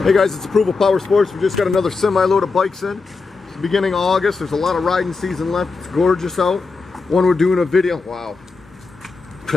Hey guys, it's Approval Power Sports. We just got another semi-load of bikes in. It's beginning of August. There's a lot of riding season left. It's gorgeous out. One we're doing a video. Wow.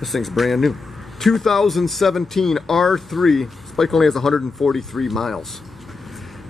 this thing's brand new. 2017 R3. This bike only has 143 miles.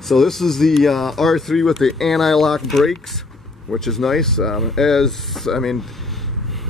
So this is the uh, R3 with the anti-lock brakes, which is nice. Um, as, I mean,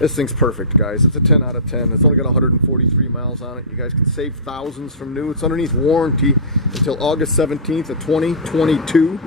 this thing's perfect, guys. It's a 10 out of 10. It's only got 143 miles on it. You guys can save thousands from new. It's underneath warranty until August 17th of 2022.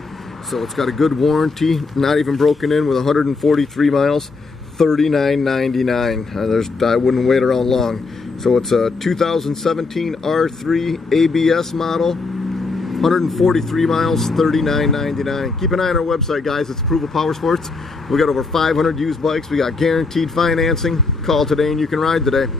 So it's got a good warranty, not even broken in with 143 miles. 39.99. Uh, there's I wouldn't wait around long. So it's a 2017 R3 ABS model. 143 miles, 39.99. Keep an eye on our website, guys. It's Approval Power Sports. We got over 500 used bikes. We got guaranteed financing. Call today and you can ride today.